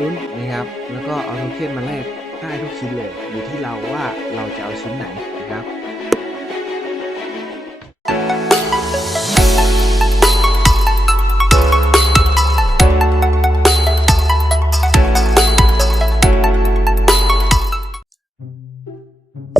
ลุ้นนะครับ แล้วก็เอาโทเค็นมาแลกได้ทุกชิ้นเลย อยู่ที่เราว่าเราจะเอาชิ้นไหนนะครับ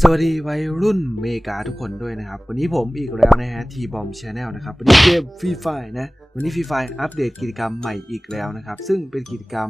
สวัสดีวัยรุ่นเมกาทุกคนด้วยนะครับ วันนี้ผมอีกแล้วนะฮะทีบอมชาแนลนะครับ วันนี้เกมฟรีไฟนะ วันนี้ฟรีไฟอัปเดตกิจกรรมใหม่อีกแล้วนะครับ ซึ่งเป็นกิจกรรม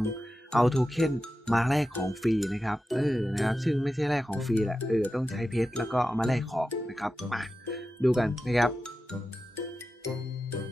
เอาโทเค็นมาแลกของฟรีนะครับ เออ นะครับ ซึ่งไม่ใช่แลกของฟรีแหละ เออ ต้องใช้เพชรแล้วก็เอามาแลกของนะครับ มาดูกันนะครับ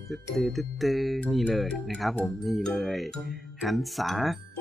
ตึ๊ดตึ๊ดตึ๊ดนี่เลยนะครับผม นี่เลย หันษา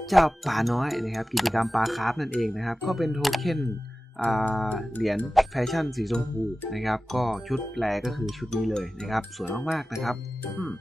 เจ้าป่าน้อยนะครับ กิจกรรมปลาคราฟนั่นเองนะครับ ก็เป็นโทเค็นเหรียญแฟชั่นสีชมพูนะครับ ก็ชุดแรก็คือชุดนี้เลยนะครับ สวยมากๆนะครับอืม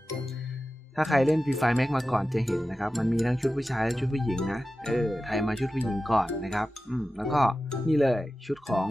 ถ้าใครเล่น Free Fire Max มาก่อนจะเห็นนะครับ มันมีทั้งชุดผู้ชายและชุดผู้หญิงนะ เออ ไทยมาชุดผู้หญิงก่อนนะครับ อืม แล้วก็นี่เลยชุดของ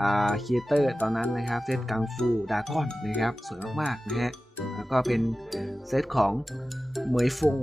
อ่าครีเอเตอร์ตอนนั้นนะครับ เซตกังฟูดากอนนะครับ สวยมากๆนะฮะ แล้วก็เป็นเซตของเหมยฟง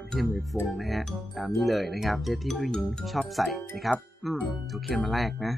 ไม่ใช่เหมยฟงนะฮะ ตามนี้เลยนะครับ เซตที่ผู้หญิงชอบใส่นะครับ อืมโทเค็นมาแรกนะ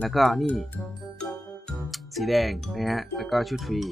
แล้วก็นี่สีแดงนะฮะ แล้วก็ชุดฟรี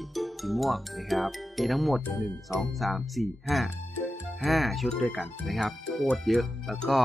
สีม่วงนะครับ มีทั้งหมด 1 2 3 4 5 5 ชุดด้วยกันนะครับ โคตรเยอะ แล้วก็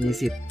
มีสิทธิ์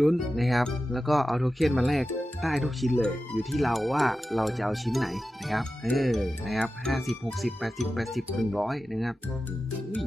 ลุ้นนะครับ แล้วก็เอาโทเค็นมาแลกได้ทุกชิ้นเลย อยู่ที่เราว่าเราจะเอาชิ้นไหนนะครับ เออ นะครับ 50 60 80 80 100 นะครับอุ้ย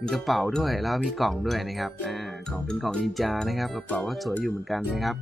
มีกระเป๋าด้วย แล้วมีกล่องด้วยนะครับ อ่า กล่องเป็นกล่องนินจานะครับ กระเป๋าก็สวยอยู่เหมือนกันนะครับ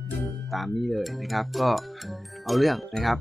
ตามนี้เลยนะครับ ก็เอาเรื่องนะครับ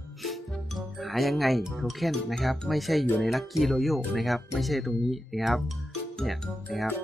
หายังไงโทเค็นนะครับ ไม่ใช่อยู่ในลัคกี้โรโยนะครับ ไม่ใช่ตรงนี้นะครับ เนี่ยนะครับ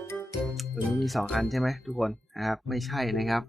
ตรงนี้มี 2 อันใช่ไหมทุกคนนะครับ ไม่ใช่นะครับ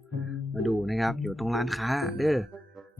มาดูนะครับอยู่ตรงร้านค้าเด้อ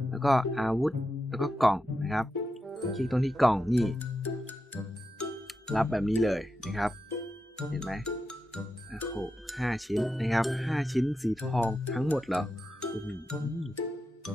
แล้วก็อาวุธ แล้วก็กล่องนะครับ คลิกตรงที่กล่องนี่ รับแบบนี้เลยนะครับ เห็นไหมโอ้โหห้าชิ้นนะครับห้าชิ้นสีทองทั้งหมดเหรอ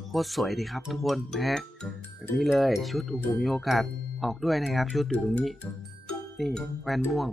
โคตรสวยดีครับทุกคนนะฮะแบบนี้เลยชุดโอ้โหมีโอกาสออกด้วยนะครับ ชุดอยู่ตรงนี้นี่แว่นม่วง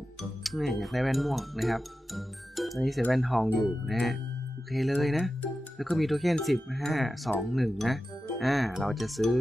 นี่อยากได้แว่นม่วงนะครับตอนนี้ใส่แว่นทองอยู่นะฮะโอเคเลยนะ แล้วก็มีโทเค็นสิบห้าสองหนึ่งนะอ่าเราจะซื้อ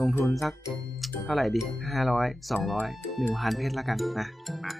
ลงทุนสักเท่าไหร่ดีห้าร้อยสองร้อยหนึ่งพันเพชรละกันนะอะ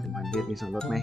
หนึ่งพันเพชรมีส่วนลดไหม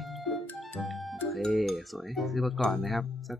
โอเคสวย ซื้อมาก่อนนะครับ สัก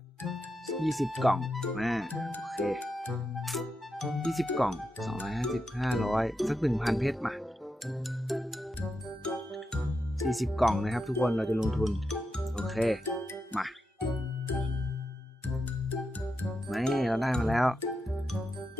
ยี่สิบกล่องอ่าโอเคยี่สิบกล่องสองร้อยห้าสิบห้าร้อยสักหนึ่งพันเพชรมาสี่สิบกล่องนะครับ ทุกคนเราจะลงทุน โอเค มาไม่เราได้มาแล้ว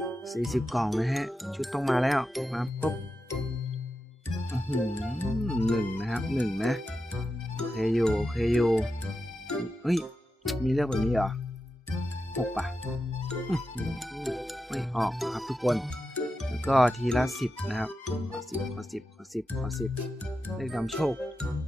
40กล่องนะฮะ ชุดต้องมาแล้ว มาปุ๊บหนึ่งนะครับหนึ่งนะ เคอยู่โอเคอยู่เฮ้ย มีเลือกแบบนี้เหรอหกป่ะไม่ออกครับทุกคน แล้วก็ทีละสิบนะครับ ขอสิบขอสิบขอสิบขอสิบเลขนำโชค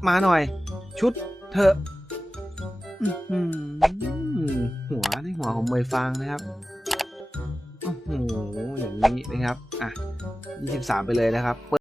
มาหน่อย ชุดเถอะหัวในหัวของเมยฟางนะครับ โอ้โห อย่างนี้นะครับ อะ 23 ไปเลยนะครับ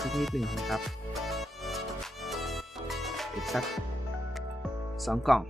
สักนิดหนึ่งนะครับ อีกสักสองกล่อง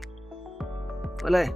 ไปเลย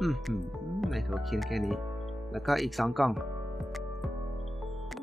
อืมหืมในโทเค็นแค่นี้ แล้วก็อีก2กล่อง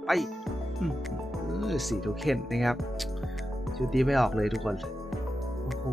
ไปอืมสี่โทเค็นนะครับ ชุดนี้ไม่ออกเลยทุกคน โอ้โห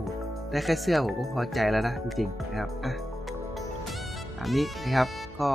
ได้แค่เสื้อผมก็พอใจแล้วนะ จริงๆนะครับ อะ ตามนี้นะครับ ก็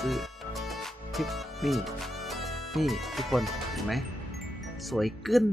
ซื้อคลิปนี่ นี่ทุกคน เห็นไหม สวยกึ้น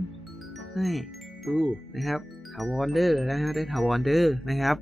นี่ดูนะครับถาวรเดอร์นะฮะได้ถาวรเดอร์นะครับ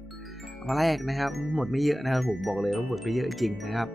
เอามาแรกนะครับ หมดไม่เยอะนะครับผมบอกเลยว่าหมดไม่เยอะจริงนะครับ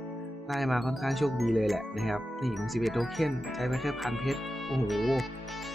ได้มาค่อนข้างโชคดีเลยแหละนะครับ นี่ของ11โทเค็นใช้ไปแค่พันเพชรโอ้โห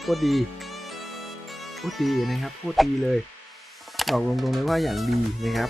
โคตรดีโคตรดีนะครับโคตรดีเลยบอกตรงๆเลยว่าอย่างดีนะครับ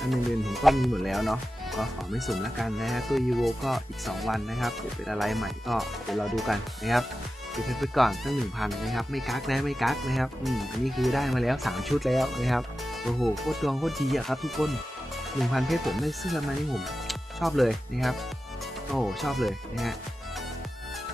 อันหนึ่งเดือนผมก็มีหมดแล้วเนาะ ก็ขอไม่สุ่มแล้วกันนะฮะตัวยูโวก็อีก 2 วันนะครับเดี๋ยวเป็นอะไรใหม่ก็เดี๋ยวเราดูกันนะครับดูเพชรไปก่อนตั้ง1,000นะครับไม่กักนะไม่กักนะครับอืมอันนี้คือได้มาแล้ว 3 ชุดแล้วนะครับโอ้โหโคตรดวงโคตรดีอะครับทุกคน1,000เพชรผมได้เสื้อมานี่ผมชอบเลยนะครับโอ้ชอบเลยนะฮะ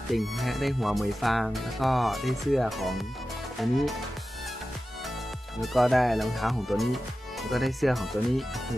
จริงนะฮะได้หัวเหมยฟางแล้วก็ได้เสื้อของอันนี้ แล้วก็ได้รองเท้าของตัวนี้ ก็ได้เสื้อของตัวนี้โอ้โห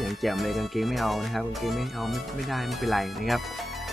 อย่างแจ่มเลยกางเกงไม่เอานะครับกางเกงไม่เอาไม่ไม่ได้ไม่เป็นไรนะครับ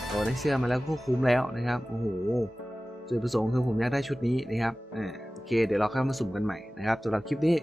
โอ้ได้เสื้อมาแล้วก็คุ้มแล้วนะครับโอ้โหจุดประสงค์คือผมอยากได้ชุดนี้นะครับอ่าโอเค เดี๋ยวเราค่อยมาสุ่มกันใหม่นะครับสำหรับคลิปนี้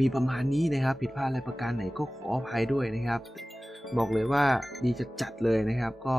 มีประมาณนี้นะครับ ผิดพลาดอะไรประการไหนก็ขออภัยด้วยนะครับ บอกเลยว่าดีจะจัดเลยนะครับ ก็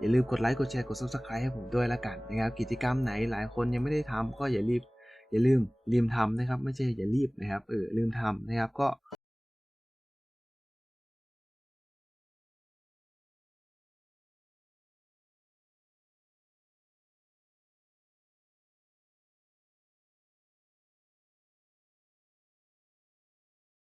อย่าลืมกดไลค์กดแชร์กด subscribe ให้ผมด้วยละกันนะครับ กิจกรรมไหนหลายคนยังไม่ได้ทำก็อย่ารีบอย่าลืมลืมทำนะครับ ไม่ใช่อย่ารีบนะครับเออลืมทำนะครับ ก็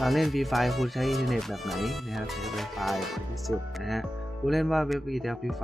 การเล่นฟรีไฟคุณใช้อินเทอร์เน็ตแบบไหนนะครับใช้ Wi-Fi บ่อยที่สุดนะฮะคุณเล่นว่าเว็บวีเดียฟรีไฟ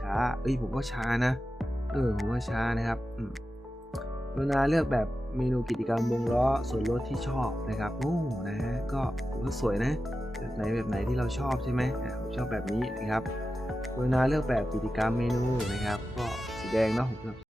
ช้าเอ้ยผมก็ช้านะ เออผมก็ช้านะครับอืมกรุณาเลือกแบบเมนูกิจกรรมวงล้อส่วนลดที่ชอบนะครับโอ้นะฮะก็ถือว่าสวยนะแบบไหนแบบไหนที่เราชอบใช่ไหมผมชอบแบบนี้นะครับกรุณาเลือกแบบกิจกรรมเมนูนะครับ ก็สีแดงเนาะผม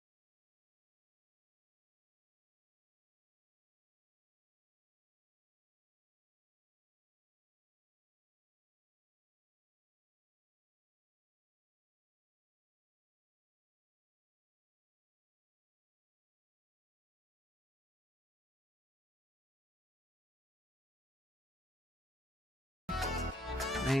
ให้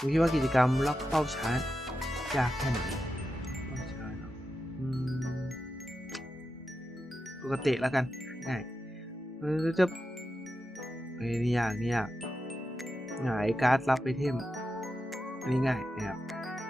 ดูที่ว่ากิจกรรมล็อกเป้าชาร์จยากแค่ไหนเป้าชาร์จปกติแล้วกันง่ายจะเฮ้นี่ยากนี่ยากหงายการ์ดรับไปเทมอันนี้ง่ายนะครับ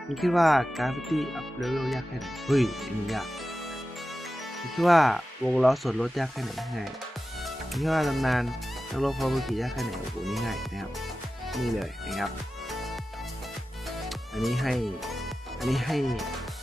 คุณคิดว่าการฟิตี้อัพเลเวลยากแค่ไหนเฮ้ยอันนี้ยากคุณคิดว่าวงล้อส่วนลดยากแค่ไหนง่ายคุณคิดว่าตำนานนักรบพอบุกิยากแค่ไหนโอ้โหนี่ง่ายนะครับ นี่เลยนะครับ อันนี้ให้อันนี้ให้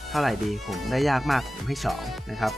เท่าไหร่ดีผมได้ยากมากผมให้สองนะครับ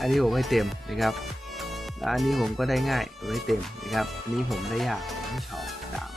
อันนี้ผมให้เต็มนะครับแล้วอันนี้ผมก็ได้ง่ายผมให้เต็มนะครับ อันนี้ผมได้ยากผมให้สองสาม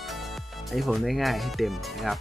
อันนี้ผมได้ง่ายให้เต็มนะครับ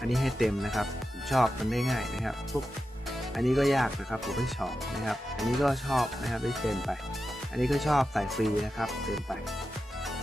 อันนี้ให้เต็มนะครับผมชอบมันได้ง่ายนะครับปุ๊บอันนี้ก็ยากนะครับผมให้สองนะครับ อันนี้ก็ชอบนะครับได้เต็มไป อันนี้ก็ชอบใส่ฟรีนะครับ เต็มไป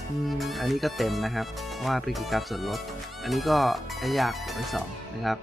อืมอันนี้ก็เต็มนะครับ ว่าเป็นกิจกรรมส่วนลด อันนี้ก็ได้ยากผมให้สองนะครับ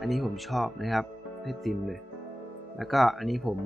อันนี้ผมชอบนะครับ ให้ติมเลย แล้วก็อันนี้ผม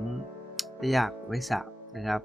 ได้ยากไว้สามนะครับ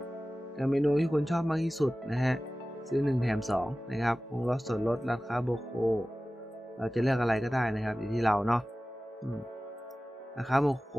แล้วเมนูที่คุณชอบมากที่สุดนะฮะ ซื้อ 1 แถม 2 นะครับวงลดส่วนลดราคาโบโค เราจะเลือกอะไรก็ได้นะครับ อยู่ที่เราเนาะราคาโบโค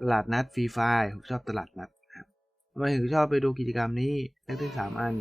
ตลาดนัดฟรีไฟล์ผมชอบตลาดนัดครับทำไมถึงชอบไปดูกิจกรรมนี้เลือกได้สามอัน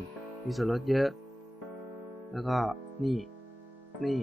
มีส่วนลดเยอะ แล้วก็นี่ นี่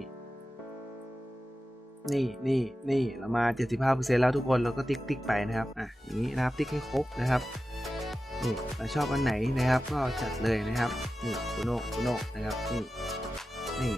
นี่ นี่ นี่ เรามา 75%แล้วทุกคน เราก็ติ๊กติ๊กไปนะครับ อะ อย่างนี้นะครับ ติ๊กให้ครบนะครับ นี่ เราชอบอันไหนนะครับ ก็จัดเลยนะครับ นี่โคโนโคโนนะครับ นี่ นี่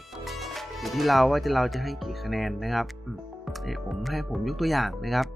อยู่ที่เราว่าจะเราจะให้กี่คะแนนนะครับอืมนี่ผมให้ผมยกตัวอย่างนะครับ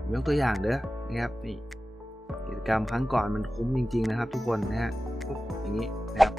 ผมยกตัวอย่างเด้อ นะครับ นี่ กิจกรรมครั้งก่อนมันคุ้มจริง ๆ นะครับ ทุกคนนะฮะปุ๊บอย่างนี้นะครับ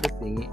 ปุ๊บอย่างนี้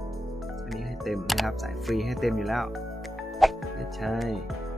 อันนี้ให้เต็มนะครับสายฟรีให้เต็มอยู่แล้ว ไม่ใช่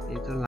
นี่เท่าไหร่